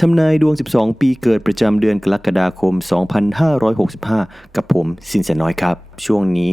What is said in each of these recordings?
ทำนายดวง 12 ปีเกิดประจำเดือนกรกฎาคม 2565 กับผมสินเสน้อยครับ ช่วงนี้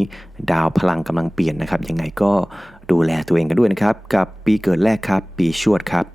ดาวพลังกำลังเปลี่ยนนะครับ ยังไงก็ดูแลตัวเองกันด้วยนะครับ กับปีเกิดแรกครับ ปีชวดครับ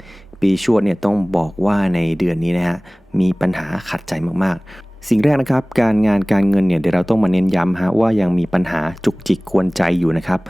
ปีชวดเนี่ยต้องบอกว่าในเดือนนี้นะฮะมีปัญหาขัดใจมากๆ สิ่งแรกนะครับ การงานการเงินเนี่ยเดี๋ยวเราต้องมาเน้นย้ำฮะว่ายังมีปัญหาจุกจิกกวนใจอยู่นะครับ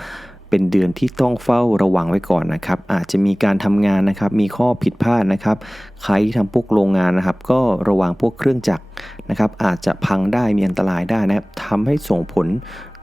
เป็นเดือนที่ต้องเฝ้าระวังไว้ก่อนนะครับ อาจจะมีการทำงานนะครับ มีข้อผิดพลาดนะครับ ใครที่ทำพวกโรงงานนะครับ ก็ระวังพวกเครื่องจักรนะครับ อาจจะพังได้มีอันตรายได้นะครับทำให้ส่งผล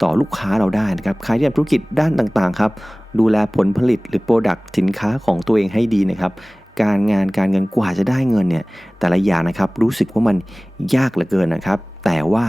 ต่อลูกค้าเราได้นะครับ ใครที่ทำธุรกิจด้านต่างๆครับ ดูแลผลผลิตหรือโปรดักต์สินค้าของตัวเองให้ดีนะครับการงานการเงินกว่าจะได้เงินเนี่ยแต่ละอย่างนะครับรู้สึกว่ามันยากเหลือเกินนะครับ แต่ว่า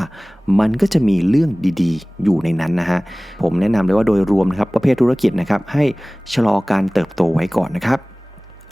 มันก็จะมีเรื่องดีๆ อยู่ในนั้นนะฮะ ผมแนะนำเลยว่าโดยรวมนะครับประเภทธุรกิจนะครับให้ชะลอการเติบโตไว้ก่อนนะครับ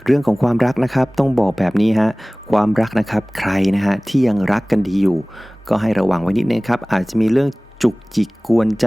เรื่องของความรักนะครับต้องบอกแบบนี้ฮะความรักนะครับใครนะฮะที่ยังรักกันดีอยู่ ก็ให้ระวังไว้นิดนึงครับอาจจะมีเรื่อง จุกจิกกวนใจ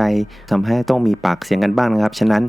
ทำให้ต้องมีปากเสียงกันบ้างนะครับ ฉะนั้น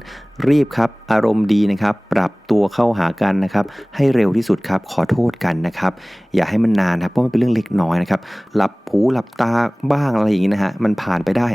รีบครับอารมณ์ดีนะครับ ปรับตัวเข้าหากันนะครับ ให้เร็วที่สุดครับขอโทษกันนะครับ อย่าให้มันนานครับเพราะมันเป็นเรื่องเล็กน้อยนะครับหลับหูหลับตาบ้างอะไรอย่างนี้นะฮะมันผ่านไปได้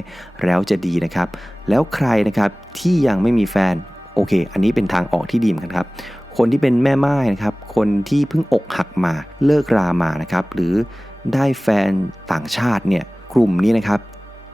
แล้วจะดีนะครับ แล้วใครนะครับที่ยังไม่มีแฟนโอเค อันนี้เป็นทางออกที่ดีเหมือนกันครับคนที่เป็นแม่ไม้นะครับ คนที่เพิ่งอกหักมาเลิกรามานะครับ หรือได้แฟนต่างชาติเนี่ยกลุ่มนี้นะครับ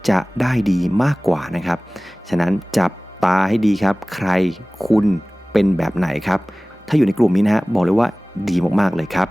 จะได้ดีมากกว่านะครับ ฉะนั้นจับตาให้ดีครับ ใครคุณเป็นแบบไหนครับ ถ้าอยู่ในกลุ่มนี้นะฮะบอกเลยว่าดีมากๆเลยครับ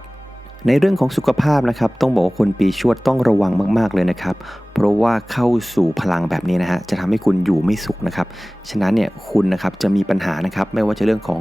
ในเรื่องของสุขภาพนะครับต้องบอกว่าคนปีชวดต้องระวังมาก ๆ เลยนะครับ เพราะว่าเข้าสู่พลังแบบนี้นะฮะจะทำให้คุณอยู่ไม่สุขนะครับฉะนั้นเนี่ยคุณนะครับจะมีปัญหานะครับไม่ว่าจะเรื่องของ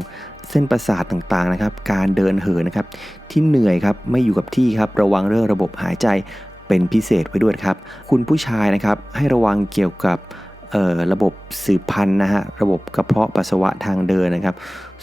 เส้นประสาทต่างๆนะครับการเดินเหินนะครับที่เหนื่อยครับไม่อยู่กับที่ครับระวังเรื่องระบบหายใจ เป็นพิเศษไว้ด้วยครับ คุณผู้ชายนะครับให้ระวังเกี่ยวกับระบบสืบพันธุ์นะฮะระบบกระเพาะปัสสาวะทางเดินนะครับ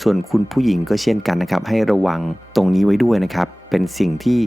ส่วนคุณผู้หญิงก็เช่นกันนะครับ ให้ระวังตรงนี้ไว้ด้วยนะครับ เป็นสิ่งที่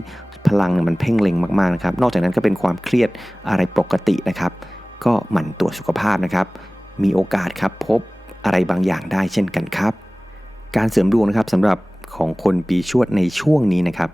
พลังมันเพ่งเล็งมากๆนะครับ นอกจากนั้นก็เป็นความเครียดอะไรปกตินะครับ ก็หมั่นตรวจสุขภาพนะครับ มีโอกาสครับพบอะไรบางอย่างได้เช่นกันครับ การเสริมดวงนะครับสำหรับของคนปีชวดในช่วงนี้นะครับ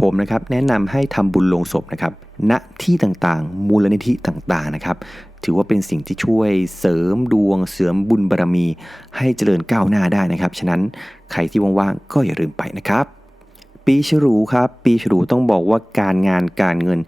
ผมนะครับแนะนำให้ทำบุญลงศพนะครับณที่ต่างๆ มูลนิธิต่างๆนะครับ ถือว่าเป็นสิ่งที่ช่วยเสริมดวงเสริมบุญบารมี ให้เจริญก้าวหน้าได้นะครับ ฉะนั้นใครที่ว่างๆก็อย่าลืมไปนะครับ ปีฉลูครับ ปีฉลูต้องบอกว่าการงานการเงิน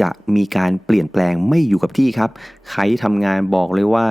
จะมีการเปลี่ยนแปลงไม่อยู่กับที่ครับ ใครทำงานบอกเลยว่า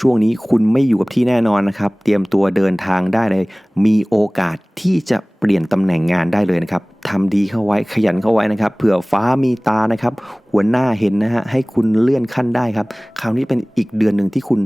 ช่วงนี้คุณไม่อยู่กับที่แน่นอนนะครับ เตรียมตัวเดินทางได้เลย มีโอกาสที่จะเปลี่ยนตำแหน่งงานได้เลยนะครับทำดีเข้าไว้ขยันเข้าไว้นะครับ เผื่อฟ้ามีตานะครับ หัวหน้าเห็นนะฮะให้คุณเลื่อนขั้นได้ครับ คราวนี้เป็นอีกเดือนหนึ่งที่คุณ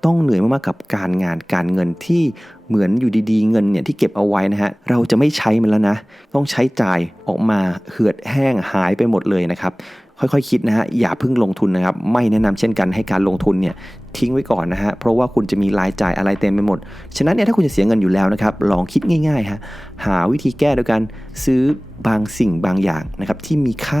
ต้องเหนื่อยมากๆกับการงานการเงินที่เหมือนอยู่ดีๆ เงินเนี่ยที่เก็บเอาไว้นะฮะเราจะไม่ใช้มันแล้วนะ ต้องใช้จ่ายออกมาเหือดแห้งหายไปหมดเลยนะครับ ค่อยๆคคิดนะฮะอย่าเพิ่งลงทุนนะครับ ไม่แนะนำเช่นกันให้การลงทุนเนี่ยทิ้งไว้ก่อนนะฮะเพราะว่าคุณจะมีรายจ่ายอะไรเต็มไปหมด ฉะนั้นเนี่ยถ้าคุณจะเสียเงินอยู่แล้วนะครับลองคิดง่ายๆฮะหาวิธีแก้โดยการซื้อบางสิ่งบางอย่างนะครับที่มีค่า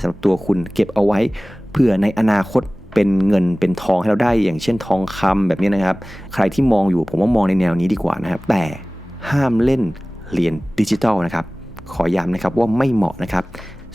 สำหรับตัวคุณเก็บเอาไว้เผื่อในอนาคตเป็นเงินเป็นทองให้เราได้อย่างเช่นทองคำแบบนี้นะครับ ใครที่มองอยู่ผมว่ามองในแนวนี้ดีกว่านะครับแต่ห้ามเล่นเหรียญดิจิทัลนะครับขอย้ำนะครับว่าไม่เหมาะนะครับ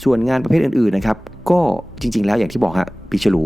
ส่วนงานประเภทอื่นๆนะครับ ก็จริงๆ แล้วอย่างที่บอกฮะปีฉลู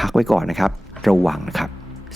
พักไว้ก่อนนะครับ ระวังนะครับ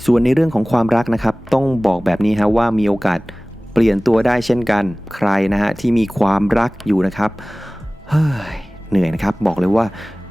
ส่วนในเรื่องของความรักนะครับ ต้องบอกแบบนี้ฮะว่ามีโอกาสเปลี่ยนตัวได้เช่นกันใครนะฮะที่มีความรักอยู่นะครับเฮ้ยเหนื่อยนะครับ บอกเลยว่า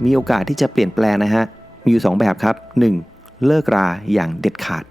มีโอกาสที่จะเปลี่ยนแปลงนะฮะมีอยู่ 2 แบบครับ 1. เลิกราอย่างเด็ดขาด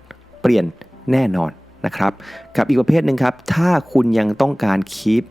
เปลี่ยนแน่นอนนะครับ กับอีกประเภทหนึ่งครับ ถ้าคุณยังต้องการ keep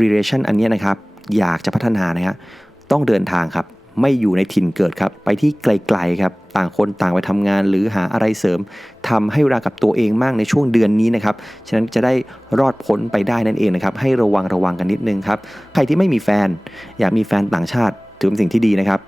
relation อันนี้นะครับ อยากจะพัฒนานะฮะต้องเดินทางครับ ไม่อยู่ในถิ่นเกิดครับ ไปที่ไกลๆครับ ต่างคนต่างไปทำงานหรือหาอะไรเสริมทำให้เวลากับตัวเองมากในช่วงเดือนนี้นะครับ ฉะนั้นจะได้รอดพ้นไปได้นั่นเองนะครับ ให้ระวังระวังกันนิดนึงครับ ใครที่ไม่มีแฟน อยากมีแฟนต่างชาติถือเป็นสิ่งที่ดีนะครับ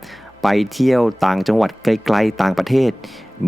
ไปเที่ยวต่างจังหวัดไกลๆต่างประเทศ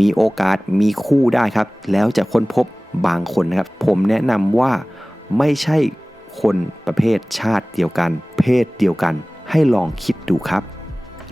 มีโอกาสมีคู่ได้ครับ แล้วจะค้นพบบางคนนะครับ ผมแนะนำว่าไม่ใช่คนประเภทชาติเดียวกัน เพศเดียวกัน ให้ลองคิดดูครับ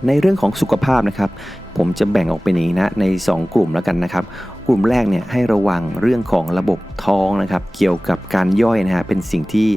ในเรื่องของสุขภาพนะครับ ผมจะแบ่งออกเป็นอย่างนี้นะใน 2 กลุ่มแล้วกันนะครับ กลุ่มแรกเนี่ยให้ระวังเรื่องของระบบท้องนะครับ เกี่ยวกับการย่อยนะฮะเป็นสิ่งที่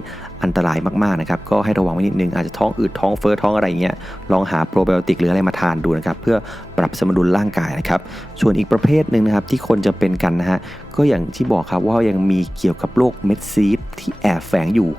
อันตรายมากๆนะครับ ก็ให้ระวังไว้นิดนึงอาจจะท้องอืดท้องเฟ้อท้องอะไรเงี้ยลองหาโปรไบโอติกหรืออะไรมาทานดูนะครับ เพื่อปรับสมดุลร่างกายนะครับ ส่วนอีกประเภทหนึ่งนะครับที่คนจะเป็นกันนะฮะก็อย่างที่บอกครับว่ายังมีเกี่ยวกับโรคเม็ดซีดที่แอบแฝงอยู่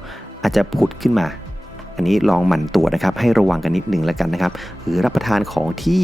อาจจะผุดขึ้นมา อันนี้ลองหมั่นตรวจนะครับให้ระวังกันนิดหนึ่งแล้วกันนะครับหรือรับประทานของที่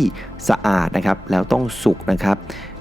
สะอาดนะครับแล้วต้องสุกนะครับ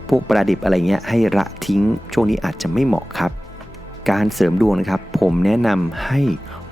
พวกประดิบอะไรเงี้ยให้ละทิ้งช่วงนี้อาจจะไม่เหมาะครับ การเสริมดวงนะครับ ผมแนะนำให้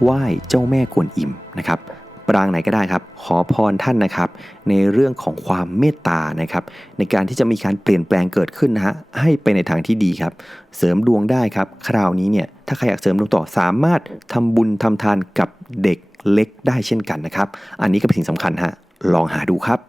ไหว้เจ้าแม่กวนอิมนะครับปรางไหนก็ได้ครับ ขอพรท่านนะครับ ในเรื่องของความเมตตานะครับ ในการที่จะมีการเปลี่ยนแปลงเกิดขึ้นนะฮะให้ไปในทางที่ดีครับ เสริมดวงได้ครับ คราวนี้เนี่ยถ้าใครอยากเสริมดวงต่อสามารถทำบุญทำทานกับเด็ก เล็กได้เช่นกันนะครับ อันนี้ก็เป็นสิ่งสำคัญฮะ ลองหาดูครับ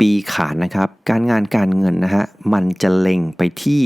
ปีขานนะครับ การงานการเงินนะฮะ มันจะเล็งไปที่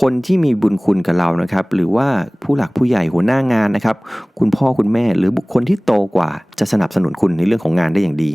คนที่มีบุญคุณกับเรานะครับ หรือว่าผู้หลักผู้ใหญ่หัวหน้างานนะครับ คุณพ่อคุณแม่หรือบุคคลที่โตกว่าจะสนับสนุนคุณในเรื่องของงานได้อย่างดี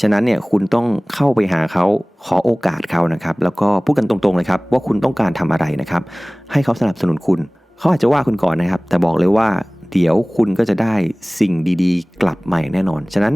ฉะนั้นเนี่ยคุณต้องเข้าไปหาเขาขอโอกาสเขานะครับ แล้วก็พูดกันตรงๆเลยครับว่าคุณต้องการทำอะไรนะครับ ให้เขาสนับสนุนคุณเขาอาจจะว่าคุณก่อนนะครับ แต่บอกเลยว่า เดี๋ยวคุณก็จะได้สิ่งดีๆ กลับมาอย่างแน่นอน ฉะนั้น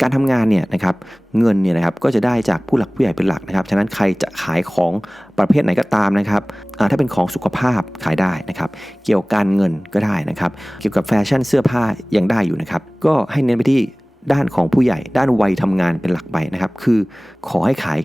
การทำงานเนี่ยนะครับเงินเนี่ยนะครับก็จะได้จากผู้หลักผู้ใหญ่เป็นหลักนะครับ ฉะนั้นใครจะขายของประเภทไหนก็ตามนะครับถ้าเป็นของสุขภาพขายได้นะครับ เกี่ยวกับการเงินก็ได้นะครับ เกี่ยวกับแฟชั่นเสื้อผ้ายังได้อยู่นะครับ ก็ให้เน้นไปที่ด้านของผู้ใหญ่ ด้านวัยทำงานเป็นหลักไปนะครับ คือขอให้ขาย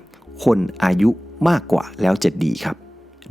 คนอายุมากกว่าแล้วจะดีครับ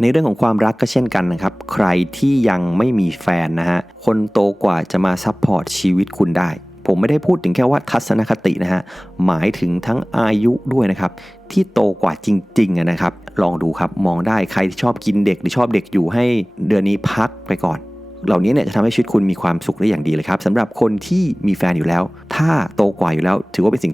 ในเรื่องของความรักก็เช่นกันนะครับ ใครที่ยังไม่มีแฟนนะฮะ คนโตกว่าจะมาซัพพอร์ตชีวิตคุณได้ ผมไม่ได้พูดถึงแค่ว่าทัศนคตินะฮะ หมายถึงทั้งอายุด้วยนะครับ ที่โตกว่าจริงๆนะครับ ลองดูครับ มองได้ใครที่ชอบกินเด็กหรือชอบเด็กอยู่ให้เดือนนี้พักไปก่อน เหล่านี้เนี่ยจะทำให้ชีวิตคุณมีความสุขได้อย่างดีเลยครับสำหรับคนที่มีแฟนอยู่แล้ว ถ้าโตกว่าอยู่แล้ว ถือว่าเป็นสิ่ง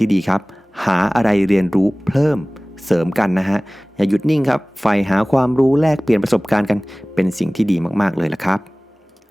ที่ดีครับ หาอะไรเรียนรู้เพิ่ม เสริมกันนะฮะ อย่าหยุดนิ่งครับใฝ่หาความรู้แลกเปลี่ยนประสบการณ์กันเป็นสิ่งที่ดีมากๆเลยละครับ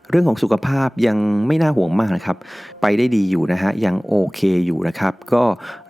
เรื่องของสุขภาพยังไม่น่าห่วงมากนะครับ ไปได้ดีอยู่นะฮะยังโอเคอยู่นะครับ ก็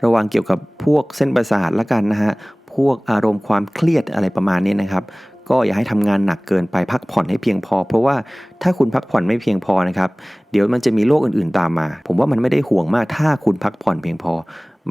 ระวังเกี่ยวกับพวกเส้นประสาทละกันนะฮะพวกอารมณ์ความเครียดอะไรประมาณนี้นะครับก็อย่าให้ทำงานหนักเกินไปพักผ่อนให้เพียงพอ เพราะว่าถ้าคุณพักผ่อนไม่เพียงพอนะครับ เดี๋ยวมันจะมีโรคอื่นๆตามมา ผมว่ามันไม่ได้ห่วงมากถ้าคุณพักผ่อนเพียงพอ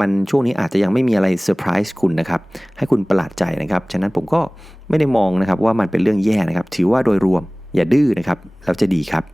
มันช่วงนี้อาจจะยังไม่มีอะไรเซอร์ไพรส์คุณนะครับ ให้คุณประหลาดใจนะครับ ฉะนั้นผมก็ไม่ได้มองนะครับว่ามันเป็นเรื่องแย่นะครับ ถือว่าโดยรวมอย่าดื้อนะครับแล้วจะดีครับ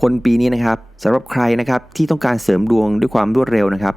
คนปีนี้นะครับสำหรับใครนะครับที่ต้องการเสริมดวงด้วยความรวดเร็วนะครับ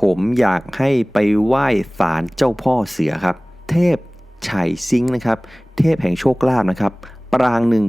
ผมอยากให้ไปไหว้ศาลเจ้าพ่อเสือครับ เทพไฉซิงค์นะครับ เทพแห่งโชคลาภนะครับ ปรางหนึ่ง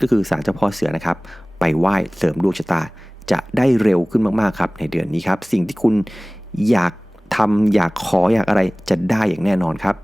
ก็คือศาลเจ้าพ่อเสือนะครับ ไปไหว้เสริมดวงชะตาจะได้เร็วขึ้นมากๆครับในเดือนนี้ครับ สิ่งที่คุณ อยากทำอยากขออยากอะไรจะได้อย่างแน่นอนครับ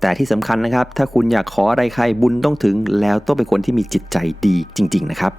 แต่ที่สำคัญนะครับ ถ้าคุณอยากขออะไรใครบุญต้องถึง แล้วต้องเป็นคนที่มีจิตใจดีจริง ๆ นะครับ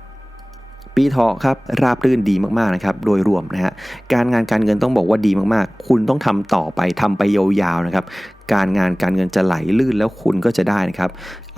ปีเถาะครับราบรื่นดีมากๆนะครับ โดยรวมนะฮะการงานการเงินต้องบอกว่าดีมากๆ คุณต้องทำต่อไปทำไปยาวๆนะครับ การงานการเงินจะไหลลื่นแล้วคุณก็จะได้นะครับ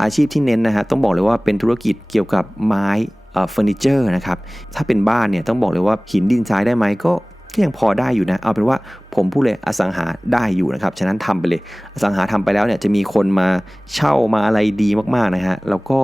อาชีพที่เน้นนะฮะต้องบอกเลยว่าเป็นธุรกิจเกี่ยวกับไม้เอ่อเฟอร์นิเจอร์นะครับถ้าเป็นบ้านเนี่ยต้องบอกเลยว่าหินดินทรายได้ไหมก็ ก็ยังพอได้อยู่นะ เอาเป็นว่าผมพูดเลยอสังหาได้อยู่นะครับ ฉะนั้นทำไปเลย อสังหาทำไปแล้วเนี่ยจะมีคนมาเช่ามาอะไรดีมากๆนะฮะ แล้วก็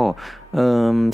เ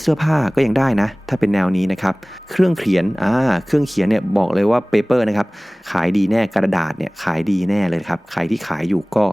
เสื้อผ้าก็ยังได้นะ ถ้าเป็นแนวนี้นะครับ เครื่องเขียน อ่า เครื่องเขียนเนี่ยบอกเลยว่าเปเปอร์นะครับ ขายดีแน่ กระดาษเนี่ยขายดีแน่เลยครับ ใครที่ขายอยู่ก็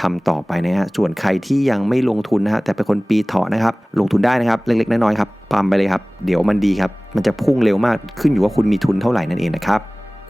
ทำต่อไปนะฮะ ส่วนใครที่ยังไม่ลงทุนนะฮะ แต่เป็นคนปีเถาะนะครับ ลงทุนได้นะครับ เล็กๆ น้อยๆครับปามไปเลยครับ เดี๋ยวมันดีครับ มันจะพุ่งเร็วมาก ขึ้นอยู่ว่าคุณมีทุนเท่าไหร่นั่นเองนะครับ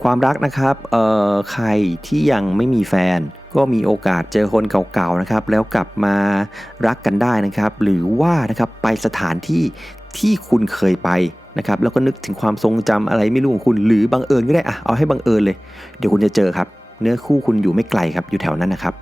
ความรักนะครับเอ่อใครที่ยังไม่มีแฟน ก็มีโอกาสเจอคนเก่าๆนะครับ แล้วกลับมารักกันได้นะครับ หรือว่านะครับไปสถานที่ที่คุณเคยไปนะครับแล้วก็นึกถึงความทรงจำอะไรไม่รู้ของคุณ หรือบังเอิญก็ได้อะเอาให้บังเอิญเลย เดี๋ยวคุณจะเจอครับ เนื้อคู่คุณอยู่ไม่ไกลครับอยู่แถวนั้นนะครับ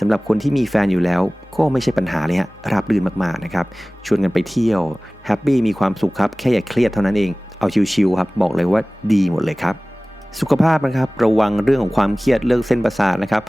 สำหรับคนที่มีแฟนอยู่แล้วก็ไม่ใช่ปัญหาเลยฮะราบรื่นมากๆนะครับชวนกันไปเที่ยวแฮปปี้มีความสุขครับแค่อย่าเครียดเท่านั้นเองเอาชิวๆครับบอกเลยว่าดีหมดเลยครับ สุขภาพนะครับระวังเรื่องของความเครียดเรื่องเส้นประสาทนะครับ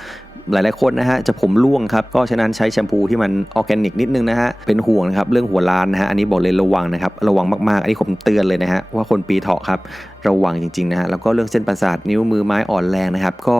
หลายๆคนนะฮะจะผมร่วงครับก็ฉะนั้นใช้แชมพูที่มันออร์แกนิกนิดนึงนะฮะเป็นห่วงนะครับเรื่องหัวล้านนะฮะอันนี้บอกเลยระวังนะครับระวังมากๆอันนี้ผมเตือนเลยนะฮะว่าคนปีเถาะครับระวังจริงๆนะฮะแล้วก็เรื่องเส้นประสาทนิ้วมือไม้อ่อนแรงนะครับ ก็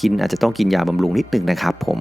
กินอาจจะต้องกินยาบำรุงนิดนึงนะครับผม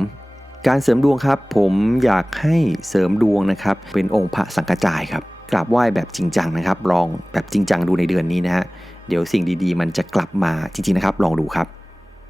การเสริมดวงครับ ผมอยากให้เสริมดวงนะครับเป็นองค์พระสังกจายครับกราบไหว้แบบจริงจังนะครับลองแบบจริงจังดูในเดือนนี้นะฮะ เดี๋ยวสิ่งดีๆ มันจะกลับมาจริงๆนะครับ ลองดูครับ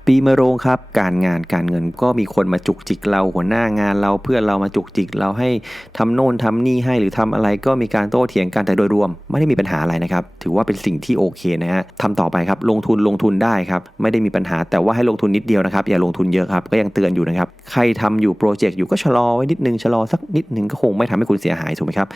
ปีมะโรงครับ การงานการเงินก็มีคนมาจุกจิกเราหัวหน้างานเราเพื่อนเรามาจุกจิกเราให้ทำโน่นทำนี่ให้หรือทำอะไรก็มีการโต้เถียงกันแต่โดยรวม ไม่ได้มีปัญหาอะไรนะครับ ถือว่าเป็นสิ่งที่โอเคนะฮะทำต่อไปครับ ลงทุนลงทุนได้ครับ ไม่ได้มีปัญหาแต่ว่าให้ลงทุนนิดเดียวนะครับ อย่าลงทุนเยอะครับก็ยังเตือนอยู่นะครับใครทำอยู่โปรเจกต์อยู่ก็ชะลอไว้นิดนึงชะลอสักนิดนึงก็คงไม่ทำให้คุณเสียหายถูกไหมครับ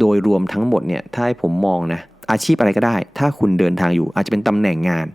โดยรวมทั้งหมดเนี่ยถ้าให้ผมมองนะอาชีพอะไรก็ได้ ถ้าคุณเดินทางอยู่อาจจะเป็นตำแหน่งงาน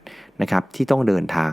นะครับที่ต้องเดินทาง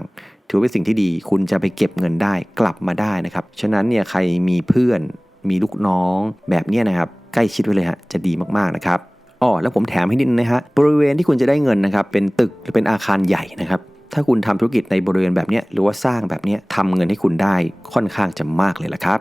ถือเป็นสิ่งที่ดี คุณจะไปเก็บเงินได้กลับมาได้นะครับ ฉะนั้นเนี่ยใครมีเพื่อนมีลูกน้องแบบนี้นะครับใกล้ชิดไว้เลยฮะจะดีมากๆนะครับอ๋อแล้วผมแถมให้นิดนึงนะฮะบริเวณที่คุณจะได้เงินนะครับเป็นตึกหรือเป็นอาคารใหญ่นะครับถ้าคุณทำธุรกิจในบริเวณแบบนี้หรือว่าสร้างแบบนี้ทำเงินให้คุณได้ค่อนข้างจะมากเลยละครับ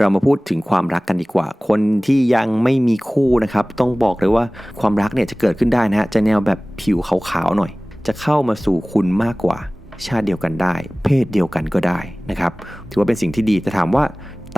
เรามาพูดถึงความรักกันดีกว่า คนที่ยังไม่มีคู่นะครับ ต้องบอกเลยว่าความรักเนี่ยจะเกิดขึ้นได้นะฮะ จะแนวแบบผิวขาวๆหน่อย จะเข้ามาสู่คุณมากกว่า ชาติเดียวกันได้ เพศเดียวกันก็ได้นะครับ ถือว่าเป็นสิ่งที่ดี แต่ถามว่า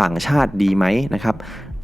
ต่างชาติดีไหมนะครับ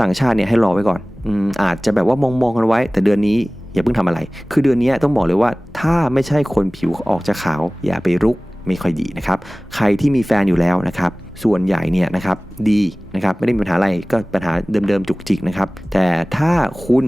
ต่างชาติเนี่ยให้รอไว้ก่อนอืมอาจจะแบบว่ามองมองๆกันไว้ แต่เดือนนี้อย่าเพิ่งทำอะไร คือเดือนนี้ต้องบอกเลยว่าถ้าไม่ใช่คนผิวออกจะขาว อย่าไปรุก ไม่ค่อยดีนะครับ ใครที่มีแฟนอยู่แล้วนะครับ ส่วนใหญ่เนี่ยนะครับดีนะครับไม่ได้มีปัญหาอะไรก็ปัญหาเดิมๆจุกจิกนะครับ แต่ถ้าคุณ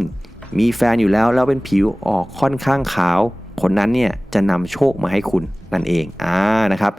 มีแฟนอยู่แล้วแล้วเป็นผิวออกค่อนข้างขาว คนนั้นเนี่ยจะนำโชคมาให้คุณนั่นเองอ่านะครับ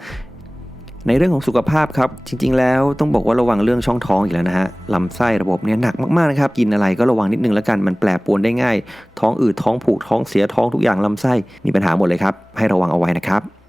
ในเรื่องของสุขภาพครับ จริง ๆ แล้วต้องบอกว่าระวังเรื่องช่องท้องอีกแล้วนะฮะลำไส้ระบบเนี่ยหนักมากๆนะครับ กินอะไรก็ระวังนิดนึงแล้วกันมันแปรปรวนได้ง่าย ท้องอืดท้องผูกท้องเสียท้องทุกอย่างลำไส้มีปัญหาหมดเลยครับ ให้ระวังเอาไว้นะครับ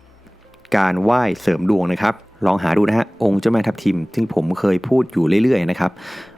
การไหว้เสริมดวงนะครับ ลองหาดูนะฮะองค์เจ้าแม่ทับทิมซึ่งผมเคยพูดอยู่เรื่อยๆนะครับ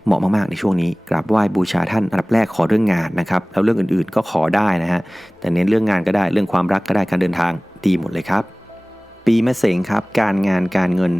เหมาะมากๆในช่วงนี้กราบไหว้บูชาท่านอันดับแรกขอเรื่องงานนะครับแล้วเรื่องอื่นๆก็ขอได้นะฮะแต่เน้นเรื่องงานก็ได้เรื่องความรักก็ได้การเดินทางดีหมดเลยครับ ปีมะเสงครับ การงานการเงิน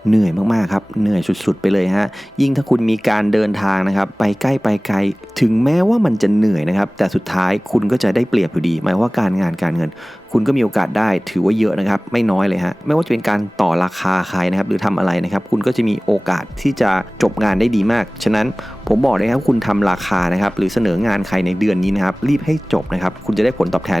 เหนื่อยมากๆครับ เหนื่อยสุดๆ ไปเลยฮะ ยิ่งถ้าคุณมีการเดินทางนะครับ ไปใกล้ไปไกล ถึงแม้ว่ามันจะเหนื่อยนะครับ แต่สุดท้ายคุณก็จะได้เปรียบอยู่ดี หมายว่าการงานการเงิน คุณก็มีโอกาสได้ถือว่าเยอะนะครับ ไม่น้อยเลยฮะ ไม่ว่าจะเป็นการต่อราคาใครนะครับ หรือทำอะไรนะครับ คุณก็จะมีโอกาสที่จะจบงานได้ดีมาก ฉะนั้นผมบอกเลยครับคุณทำราคานะครับ หรือเสนองานใครในเดือนนี้นะครับ รีบให้จบนะครับ คุณจะได้ผลตอบแทน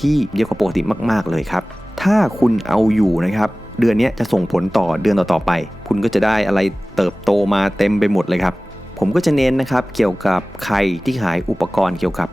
ที่เยอะกว่าปกติมาก ๆ เลยครับ ถ้าคุณเอาอยู่นะครับเดือนนี้จะส่งผลต่อเดือนต่อๆไป คุณก็จะได้อะไรเติบโตมาเต็มไปหมดเลยครับ ผมก็จะเน้นนะครับเกี่ยวกับใครที่ขายอุปกรณ์เกี่ยวกับ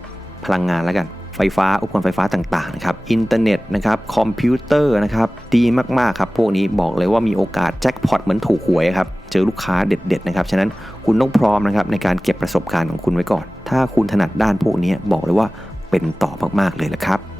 พลังงานแล้วกัน ไฟฟ้าอุปกรณ์ไฟฟ้าต่างๆนะครับอินเทอร์เน็ตนะครับคอมพิวเตอร์นะครับดีมากๆครับพวกนี้บอกเลยว่ามีโอกาสแจ็คพอตเหมือนถูกหวยครับเจอลูกค้าเด็ดๆนะครับฉะนั้นคุณต้องพร้อมนะครับในการเก็บประสบการณ์ของคุณไว้ก่อน ถ้าคุณถนัดด้านพวกนี้บอกเลยว่าเป็นต่อมากๆเลยละครับ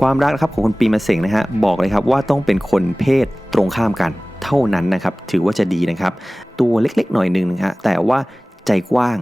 ความรักนะครับของคนปีมะเสงนะฮะบอกเลยครับว่าต้องเป็นคนเพศตรงข้ามกันเท่านั้นนะครับถือว่าจะดีนะครับ ตัวเล็กๆหน่อยหนึ่งนะฮะแต่ว่าใจกว้าง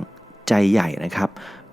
ใจใหญ่นะครับ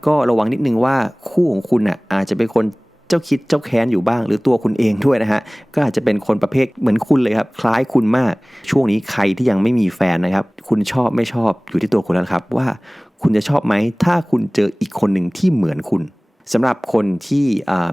ก็ระวังนิดนึงว่าคู่ของคุณน่ะอาจจะเป็นคนเจ้าคิดเจ้าแค้นอยู่บ้าง หรือตัวคุณเองด้วยนะฮะก็อาจจะเป็นคนประเภทเหมือนคุณเลยครับ คล้ายคุณมาก ช่วงนี้ใครที่ยังไม่มีแฟนนะครับ คุณชอบไม่ชอบอยู่ที่ตัวคุณแล้วครับ ว่าคุณจะชอบไหมถ้าคุณเจออีกคนหนึ่งที่เหมือนคุณ สำหรับคนที่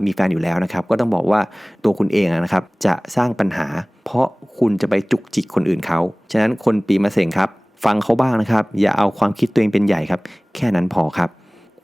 มีแฟนอยู่แล้วนะครับ ก็ต้องบอกว่าตัวคุณเองนะครับจะสร้างปัญหา เพราะคุณจะไปจุกจิกคนอื่นเขา ฉะนั้นคนปีมะเสงครับ ฟังเขาบ้างนะครับ อย่าเอาความคิดตัวเองเป็นใหญ่ครับ แค่นั้นพอครับ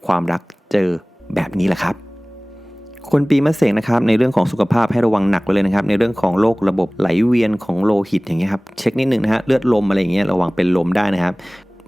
ความรักเจอแบบนี้แหละครับ คนปีมะเสงนะครับในเรื่องของสุขภาพให้ระวังหนักไว้เลยนะครับ ในเรื่องของโรคระบบไหลเวียนของโลหิตอย่างเงี้ยครับเช็คนิดนึงนะฮะเลือดลมอะไรอย่างเงี้ยระวังเป็นลมได้นะครับ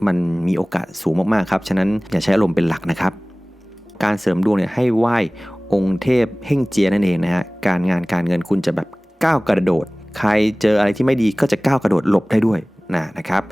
มันมีโอกาสสูงมากๆครับฉะนั้นอย่าใช้อารมเป็นหลักนะครับ การเสริมดวงเนี่ยให้ไหว้องค์เทพเฮ่งเจียนั่นเองนะฮะการงานการเงินคุณจะแบบก้าวกระโดด ใครเจออะไรที่ไม่ดีก็จะก้าวกระโดดหลบได้ด้วยนะนะครับ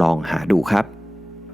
ลองหาดูครับ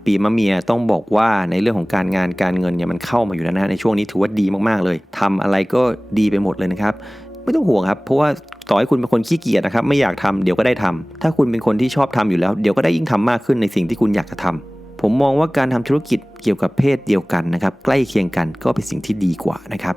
ปีมะเมียต้องบอกว่าในเรื่องของการงานการเงินเนี่ยมันเข้ามาอยู่แล้วนะในช่วงนี้ถือว่าดีมากๆเลยทำอะไรก็ดีไปหมดเลยนะครับไม่ต้องห่วงครับ เพราะว่าต่อให้คุณเป็นคนขี้เกียจนะครับ ไม่อยากทำเดี๋ยวก็ได้ทำถ้าคุณเป็นคนที่ชอบทำอยู่แล้ว เดี๋ยวก็ได้ยิ่งทำมากขึ้นในสิ่งที่คุณอยากจะทำ ผมมองว่าการทำธุรกิจเกี่ยวกับเพศเดียวกันนะครับใกล้เคียงกันก็เป็นสิ่งที่ดีกว่านะครับ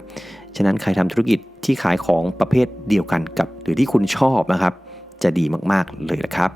ฉะนั้นใครทำธุรกิจที่ขายของประเภทเดียวกันกับ หรือที่คุณชอบนะครับ จะดีมากๆเลยนะครับ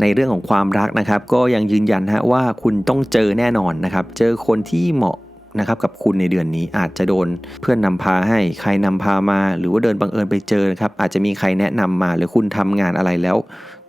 ในเรื่องของความรักนะครับ ก็ยังยืนยันฮะว่าคุณต้องเจอแน่นอนนะครับ เจอคนที่เหมาะนะครับกับคุณในเดือนนี้อาจจะโดนเพื่อนนำพาให้ใครนำพามา หรือว่าเดินบังเอิญไปเจอนะครับอาจจะมีใครแนะนำมาหรือคุณทำงานอะไรแล้ว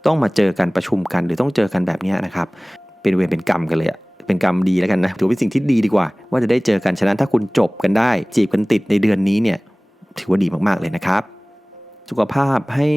ต้องมาเจอกันประชุมกัน หรือต้องเจอกันแบบนี้นะครับ เป็นเวรเป็นกรรมกันเลยอะเป็นกรรมดีแล้วกันนะถือเป็นสิ่งที่ดีดีกว่า ว่าจะได้เจอกันฉะนั้นถ้าคุณจบกันได้ จีบกันติดในเดือนนี้เนี่ยถือว่าดีมากๆเลยนะครับ สุขภาพให้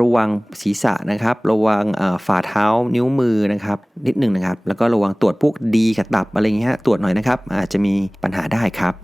ระวังศีรษะนะครับ ระวังฝ่าเท้านิ้วมือนะครับนิดหนึ่งนะครับ แล้วก็ระวังตรวจพวกดีกับตับอะไรเงี้ยตรวจหน่อยนะครับ อาจจะมีปัญหาได้ครับ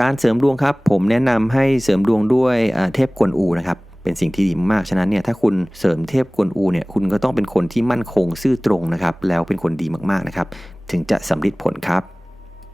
การเสริมดวงครับ ผมแนะนำให้เสริมดวงด้วยเทพกวนอูนะครับ เป็นสิ่งที่ดีมากฉะนั้นเนี่ยถ้าคุณเสริมเทพกวนอูเนี่ยคุณก็ต้องเป็นคนที่มั่นคงซื่อตรงนะครับแล้วเป็นคนดีมากๆนะครับถึงจะสำเร็จผลครับ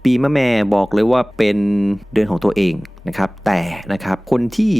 ปีมะแม่บอกเลยว่าเป็นเดือนของตัวเองนะครับแต่นะครับคนที่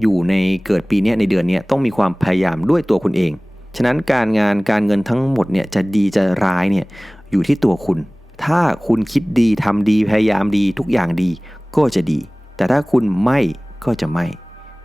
อยู่ในเกิดปีนี้ในเดือนนี้ต้องมีความพยายามด้วยตัวคุณเอง ฉะนั้นการงานการเงินทั้งหมดเนี่ยจะดีจะร้ายเนี่ยอยู่ที่ตัวคุณ ถ้าคุณคิดดีทำดีพยายามดีทุกอย่างดีก็จะดี แต่ถ้าคุณไม่ก็จะไม่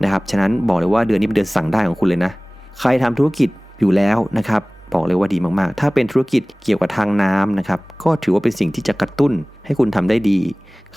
นะครับ ฉะนั้นบอกเลยว่าเดือนนี้เป็นเดือนสั่งได้ของคุณเลยนะ ใครทำธุรกิจอยู่แล้วนะครับบอกเลยว่าดีมากๆ ถ้าเป็นธุรกิจเกี่ยวกับทางน้ำนะครับ ก็ถือว่าเป็นสิ่งที่จะกระตุ้นให้คุณทำได้ดี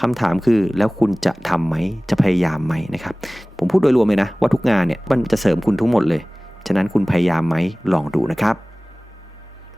คำถามคือแล้วคุณจะทํำไหม จะพยายามไหมนะครับ ผมพูดโดยรวมเลยนะ ว่าทุกงานเนี่ยมันจะเสริมคุณทั้งหมดเลย ฉะนั้นคุณพยายามไหมลองดูนะครับ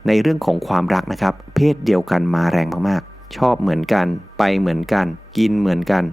ในเรื่องของความรักนะครับ เพศเดียวกันมาแรงมากๆ ชอบเหมือนกัน ไปเหมือนกัน กินเหมือนกัน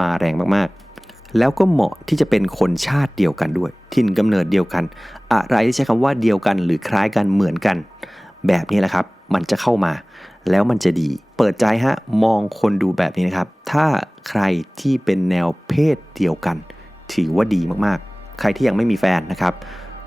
มาแรงมากๆ แล้วก็เหมาะที่จะเป็นคนชาติเดียวกันด้วย ถิ่นกำเนิดเดียวกัน อะไรที่ใช้คำว่าเดียวกัน หรือคล้ายกันเหมือนกัน แบบนี้แหละครับ มันจะเข้ามา แล้วมันจะดี เปิดใจฮะมองคนดูแบบนี้นะครับ ถ้าใครที่เป็นแนวเพศเดียวกัน ถือว่าดีมากๆ ใครที่ยังไม่มีแฟนนะครับ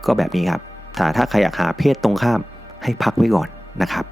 ก็แบบนี้ครับถ้าถ้าใครอยากหาเพศตรงข้ามให้พักไว้ก่อนนะครับ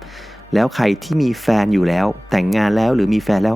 แล้วใครที่มีแฟนอยู่แล้ว แต่งงานแล้วหรือมีแฟนแล้ว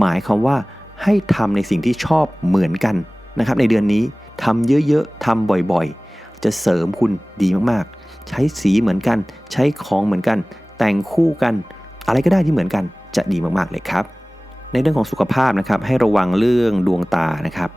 หมายความว่า ให้ทำในสิ่งที่ชอบเหมือนกันนะครับในเดือนนี้ทำเยอะๆทำบ่อยๆ จะเสริมคุณดีมากๆ ใช้สีเหมือนกัน ใช้ของเหมือนกัน แต่งคู่กัน อะไรก็ได้ที่เหมือนกันจะดีมากๆเลยครับ ในเรื่องของสุขภาพนะครับให้ระวังเรื่องดวงตานะครับ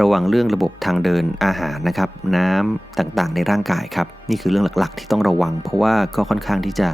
ระวังเรื่องระบบทางเดินอาหารนะครับน้ำต่างๆ ในร่างกายครับนี่คือเรื่องหลักๆ ที่ต้องระวัง เพราะว่าก็ค่อนข้างที่จะ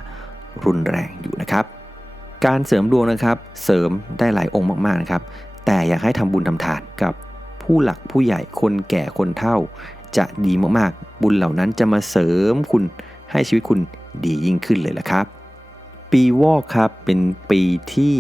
รุนแรงอยู่นะครับ การเสริมดวงนะครับเสริมได้หลายองค์มากๆนะครับ แต่อยากให้ทำบุญทำทานกับผู้หลักผู้ใหญ่คนแก่คนเฒ่า จะดีมากๆ บุญเหล่านั้นจะมาเสริมคุณให้ชีวิตคุณดียิ่งขึ้นเลยละครับ ปีวอกครับเป็นปีที่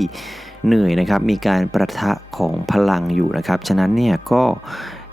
เหนื่อยนะครับ มีการประทะของพลังอยู่นะครับ ฉะนั้นเนี่ยก็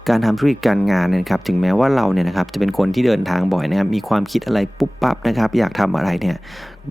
การทำธุรกิจการงานนะครับถึงแม้ว่าเราเนี่ยนะครับจะเป็นคนที่เดินทางบ่อยนะครับมีความคิดอะไรปุ๊บปั๊บนะครับอยากทำอะไรเนี่ย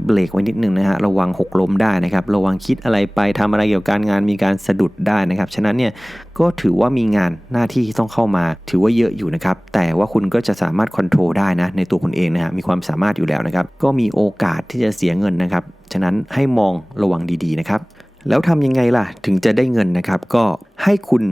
เบรกไว้นิดนึงนะฮะระวังหกล้มได้นะครับระวังคิดอะไรไปทำอะไรเกี่ยวกับการงานมีการสะดุดได้นะครับฉะนั้นเนี่ยก็ถือว่ามีงานหน้าที่ที่ต้องเข้ามา ถือว่าเยอะอยู่นะครับแต่ว่าคุณก็จะสามารถควบคุมได้นะในตัวคุณเองนะฮะมีความสามารถอยู่แล้วนะครับก็มีโอกาสที่จะเสียเงินนะครับฉะนั้นให้มองระวังดีๆนะครับแล้วทำยังไงล่ะถึงจะได้เงินนะครับก็ให้คุณ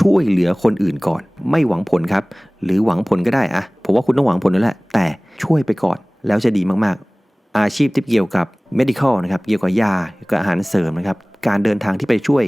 ช่วยเหลือคนอื่นก่อน ไม่หวังผลครับ หรือหวังผลก็ได้อะผมว่าคุณต้องหวังผลนั่นแหละ แต่ช่วยไปก่อนแล้วจะดีมากๆ อาชีพที่เกี่ยวกับ medical นะครับเกี่ยวกับยาเกี่ยวกับอาหารเสริมนะครับการเดินทางที่ไปช่วย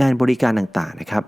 งานบริการต่างๆนะครับ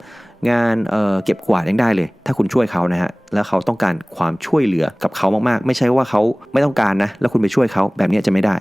งานเเก็บกวาดยังได้เลย ถ้าคุณช่วยเขานะฮะแล้วเขาต้องการความช่วยเหลือกับเขามากๆ ไม่ใช่ว่าเขาไม่ต้องการนะแล้วคุณไปช่วยเขาแบบนี้จะไม่ได้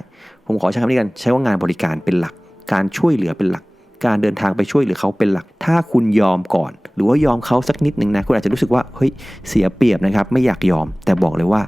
ผมขอใช้คำนี้กันใช้ว่างานบริการเป็นหลัก การช่วยเหลือเป็นหลัก การเดินทางไปช่วยเหลือเขาเป็นหลัก ถ้าคุณยอมก่อน หรือว่ายอมเขาสักนิดหนึ่งนะคุณอาจจะรู้สึกว่าเฮ้ยเสียเปรียบนะครับ ไม่อยากยอม แต่บอกเลยว่า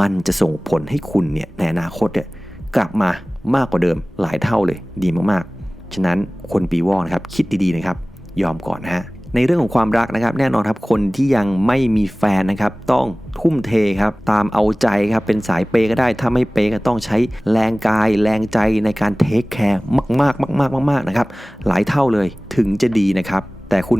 มันจะส่งผลให้คุณเนี่ยในอนาคตเนี่ยกลับมามากกว่าเดิมหลายเท่าเลยดีมากๆ ฉะนั้นคนปีวอกนะครับคิดดีๆนะครับ ยอมก่อนนะฮะในเรื่องของความรักนะครับ แน่นอนครับคนที่ยังไม่มีแฟนนะครับ ต้องทุ่มเทครับตามเอาใจครับเป็นสายเปก็ได้ ถ้าไม่เปก็ต้องใช้แรงกาย แรงใจในการเทคแคร์มากๆมากๆมากๆนะครับ หลายเท่าเลยถึงจะดีนะครับ แต่คุณ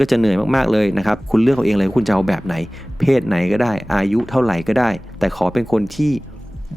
ก็จะเหนื่อยมากๆเลยนะครับ คุณเลือกเอาเองเลยคุณจะเอาแบบไหน เพศไหนก็ได้ อายุเท่าไหร่ก็ได้ แต่ขอเป็นคนที่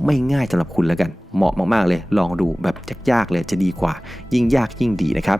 ไม่ง่ายสำหรับคุณแล้วกัน เหมาะมากๆเลย ลองดูแบบยากๆเลยจะดีกว่า ยิ่งยากยิ่งดีนะครับ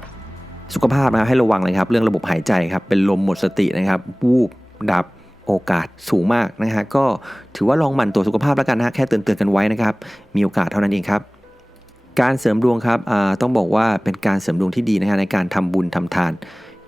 สุขภาพนะให้ระวังเลยครับเรื่องระบบหายใจครับเป็นลมหมดสตินะครับวูบดับโอกาสสูงมากนะฮะก็ถือว่าลองหมั่นตรวจสุขภาพแล้วกันนะแค่เตือนเตือนกันไว้นะครับ มีโอกาสเท่านั้นเองครับ การเสริมดวงครับต้องบอกว่าเป็นการเสริมดวงที่ดีนะฮะในการทำบุญทำทาน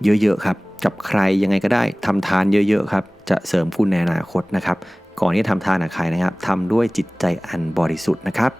เยอะๆครับ กับใครยังไงก็ได้ทำทานเยอะๆครับ จะเสริมคุณในอนาคตนะครับ ก่อนที่ทำทานกับใครนะครับทำด้วยจิตใจอันบริสุทธิ์นะครับ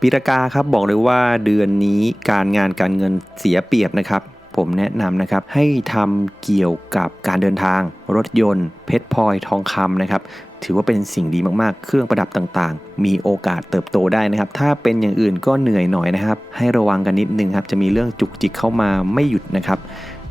ปีรากาครับบอกเลยว่าเดือนนี้การงานการเงินเสียเปรียบนะครับ ผมแนะนำนะครับให้ทำเกี่ยวกับการเดินทาง รถยนต์ เพชรพลอยทองคำนะครับถือว่าเป็นสิ่งดีมากๆ เครื่องประดับต่างๆ มีโอกาสเติบโตได้นะครับ ถ้าเป็นอย่างอื่นก็เหนื่อยหน่อยนะครับ ให้ระวังกันนิดนึงครับ จะมีเรื่องจุกจิกเข้ามาไม่หยุดนะครับ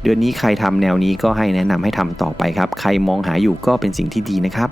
เดือนนี้ใครทำแนวนี้ก็ให้แนะนำให้ทำต่อไปครับ ใครมองหาอยู่ก็เป็นสิ่งที่ดีนะครับ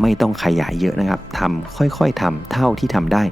ไม่ต้องขยายเยอะนะครับทำค่อยๆทำเท่าที่ทำได้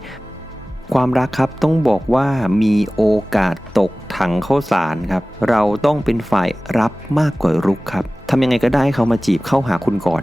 ความรักครับต้องบอกว่ามีโอกาสตกถังข้าวสารครับ เราต้องเป็นฝ่ายรับมากกว่ารุกครับทำยังไงก็ได้ให้เขามาจีบเข้าหาคุณก่อน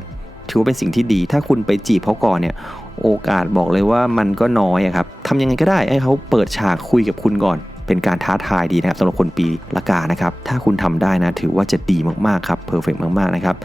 ถือว่าเป็นสิ่งที่ดี ถ้าคุณไปจีบเขาก่อนเนี่ยโอกาสบอกเลยว่ามันก็น้อยครับทำยังไงก็ได้ให้เขาเปิดฉากคุยกับคุณก่อน เป็นการท้าทายดีนะครับสำหรับคนปีละกานะครับ ถ้าคุณทำได้นะถือว่าจะดีมากๆครับเพอร์เฟกมากๆนะครับ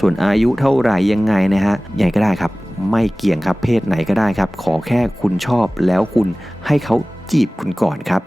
ส่วนอายุเท่าไหร่ยังไงนะฮะยังไงก็ได้ครับไม่เกี่ยงครับเพศไหนก็ได้ครับ ขอแค่คุณชอบแล้วคุณให้เขาจีบคุณก่อนครับ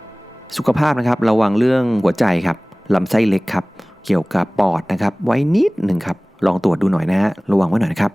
สุขภาพนะครับระวังเรื่องหัวใจครับลำไส้เล็กครับ เกี่ยวกับปอดนะครับ ไว้นิดหนึ่งครับ ลองตรวจดูหน่อยนะฮะระวังไว้หน่อยนะครับ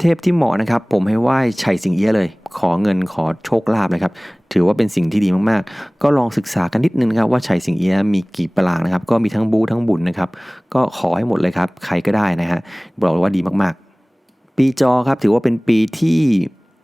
เทพที่เหมาะนะครับ ผมให้ไหว้ชัยสิงเอี้ยเลย ขอเงินขอโชคลาภนะครับ ถือว่าเป็นสิ่งที่ดีมากๆ ก็ลองศึกษากันนิดนึงนะครับว่าชัยสิงเอี้ยมีกี่ปรางนะครับ ก็มีทั้งบูทั้งบุญนะครับ ก็ขอให้หมดเลยครับ ใครก็ได้นะฮะบอกเลยว่าดีมากๆ ปีจอครับถือว่าเป็นปีที่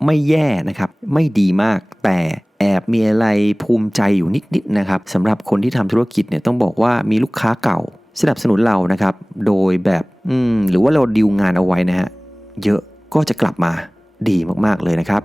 ไม่แย่นะครับ ไม่ดีมากแต่แอบมีอะไรภูมิใจอยู่นิดๆนะครับสำหรับคนที่ทำธุรกิจเนี่ยต้องบอกว่ามีลูกค้าเก่า สนับสนุนเรานะครับ โดยแบบ อืม หรือว่าเราดีลงานเอาไว้นะฮะเยอะ ก็จะกลับมาดีมากๆเลยนะครับ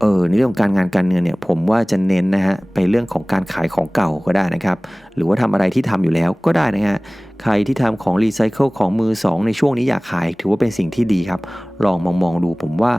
เออในเรื่องของการงานการเงินเนี่ยผมว่าจะเน้นนะฮะไปเรื่องของการขายของเก่าก็ได้นะครับ หรือว่าทำอะไรที่ทำอยู่แล้วก็ได้นะฮะใครที่ทำของรีไซเคิลของมือสองในช่วงนี้อยากขาย ถือว่าเป็นสิ่งที่ดีครับ ลองมองมองดูผมว่า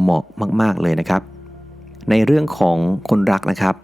เหมาะมาก ๆเลยนะครับ ในเรื่องของคนรักนะครับ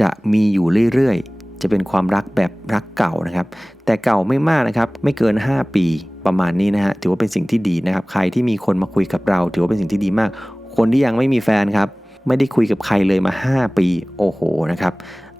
จะมีอยู่เรื่อยๆ จะเป็นความรักแบบรักเก่านะครับ แต่เก่าไม่มากนะครับ ไม่เกิน 5 ปี ประมาณนี้นะฮะถือว่าเป็นสิ่งที่ดีนะครับ ใครที่มีคนมาคุยกับเรา ถือว่าเป็นสิ่งที่ดีมาก คนที่ยังไม่มีแฟนครับ ไม่ได้คุยกับใครเลยมา 5 ปีโอ้โหนะครับ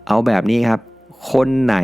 เอาแบบนี้ครับ คนไหน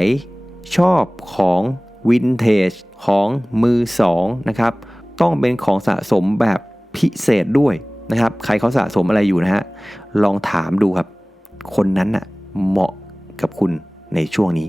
ชอบของวินเทจของมือสองนะครับต้องเป็นของสะสมแบบพิเศษด้วยนะครับ ใครเขาสะสมอะไรอยู่นะฮะลองถามดูครับ คนนั้นน่ะเหมาะกับคุณในช่วงนี้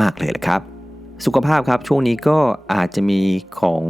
มาก ๆ เลยแหละครับ สุขภาพครับช่วงนี้ก็อาจจะมีของ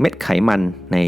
เม็ดไขมันใน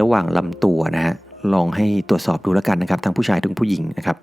ระหว่างลำตัวนะฮะลองให้ตรวจสอบดูแล้วกันนะครับทั้งผู้ชายทั้งผู้หญิงนะครับ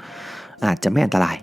อาจจะไม่อันตราย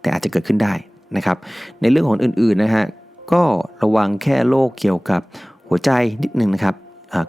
แต่อาจจะเกิดขึ้นได้นะครับ ในเรื่องของอื่นๆนะฮะก็ระวังแค่โรคเกี่ยวกับหัวใจนิดนึงนะครับ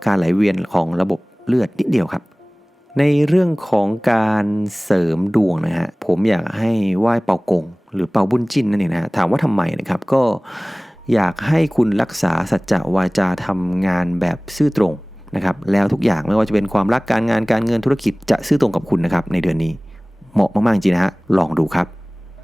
การไหลเวียนของระบบเลือดนิดเดียวครับ ในเรื่องของการเสริมดวงนะฮะผมอยากให้ไหว้เป่ากง หรือเป่าบุญจิ้นนั่นเองนะฮะถามว่าทำไมนะครับก็ อยากให้คุณรักษาสัจจะวาจาทำงานแบบซื่อตรงนะครับแล้วทุกอย่างไม่ว่าจะเป็นความรักการงานการเงินธุรกิจจะซื่อตรงกับคุณนะครับในเดือนนี้เหมาะมากๆจริงนะฮะลองดูครับ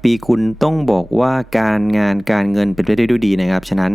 ปีคุณต้องบอกว่าการงานการเงินเป็นไปได้ด้วยดีนะครับ ฉะนั้น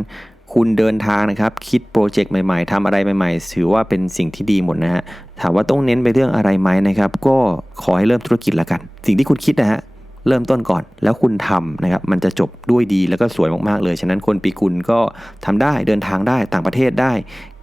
คุณเดินทางนะครับคิดโปรเจกต์ใหม่ๆทำอะไรใหม่ๆ ถือว่าเป็นสิ่งที่ดีหมดนะฮะถามว่าต้องเน้นไปเรื่องอะไรไหมนะครับ ก็ขอให้เริ่มธุรกิจละกัน สิ่งที่คุณคิดนะฮะ เริ่มต้นก่อน แล้วคุณทำนะครับมันจะจบด้วยดีแล้วก็สวยมากๆเลย ฉะนั้นคนปีกุลก็ทำได้เดินทางได้ต่างประเทศได้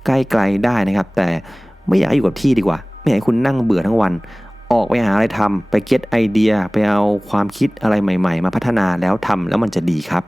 ใกล้ไกลได้นะครับ แต่ไม่อยากอยู่กับที่ดีกว่า ไม่อยากให้คุณนั่งเบื่อทั้งวัน ออกไปหาอะไรทำไปเก็ตไอเดีย ไปเอาความคิดอะไรใหม่ ๆ มาพัฒนาแล้วทำแล้วมันจะดีครับ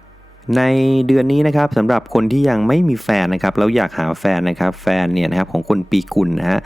ในเดือนนี้นะครับสำหรับคนที่ยังไม่มีแฟนนะครับแล้วอยากหาแฟนนะครับแฟนเนี่ยนะครับของคนปีกุลนะฮะ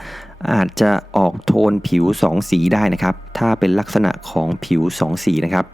อาจจะออกโทนผิว 2 สีได้นะครับ ถ้าเป็นลักษณะของผิว 2 สีนะครับ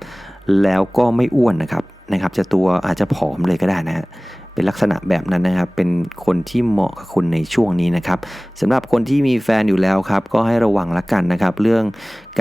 แล้วก็ไม่อ้วนนะครับนะครับ จะตัวอาจจะผอมเลยก็ได้นะฮะเป็นลักษณะแบบนั้นนะครับ เป็นคนที่เหมาะกับคุณในช่วงนี้นะครับสำหรับคนที่มีแฟนอยู่แล้วครับ ก็ให้ระวังละกันนะครับ เรื่อง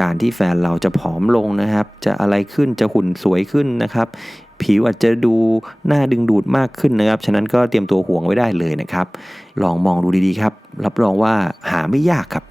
การที่แฟนเราจะผอมลงนะครับ จะอะไรขึ้นจะหุ่นสวยขึ้นนะครับ ผิวอาจจะดูน่าดึงดูดมากขึ้นนะครับ ฉะนั้นก็เตรียมตัวห่วงไว้ได้เลยนะครับ ลองมองดูดีๆครับ รับรองว่าหาไม่ยากครับ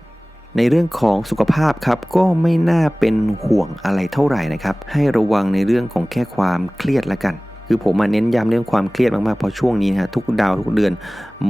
ในเรื่องของสุขภาพครับก็ไม่น่าเป็นห่วงอะไรเท่าไหร่นะครับ ให้ระวังในเรื่องของแค่ความเครียดละกันคือผมมาเน้นย้ำเรื่องความเครียดมากๆ เพราะช่วงนี้นะฮะทุกดาวทุกเดือน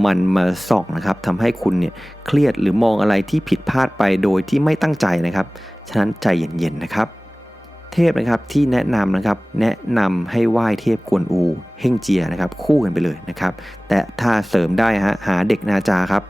มันมาส่องนะครับทำให้คุณเนี่ยเครียดหรือมองอะไรที่ผิดพลาดไปโดยที่ไม่ตั้งใจนะครับ ฉะนั้นใจเย็นๆนะครับ เทพนะครับที่แนะนำนะครับแนะนำให้ไหว้เทพกวนอูเฮ่งเจียนะครับคู่กันไปเลยนะครับแต่ถ้าเสริมได้ฮะหาเด็กนาจาครับ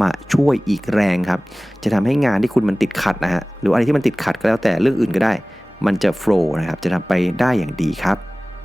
มาช่วยอีกแรงครับจะทำให้งานที่คุณมันติดขัดนะฮะหรืออะไรที่มันติดขัดก็แล้วแต่เรื่องอื่นก็ได้ มันจะโฟล์นะครับจะทำไปได้อย่างดีครับ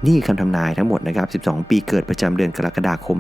นี่คำทำนายทั้งหมดนะครับ 12 ปีเกิดประจำเดือนกรกฎาคม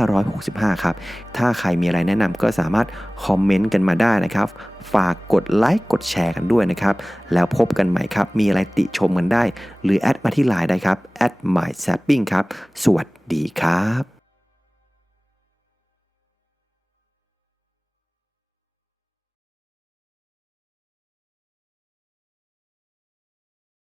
2565 ครับ ถ้าใครมีอะไรแนะนำก็สามารถคอมเมนต์กันมาได้นะครับ ฝากกดไลค์กดแชร์กันด้วยนะครับ แล้วพบกันใหม่ครับ มีอะไรติชมกันได้ หรือแอดมาที่ไลน์ได้ครับแอด my sapping ครับ สวัสดีครับ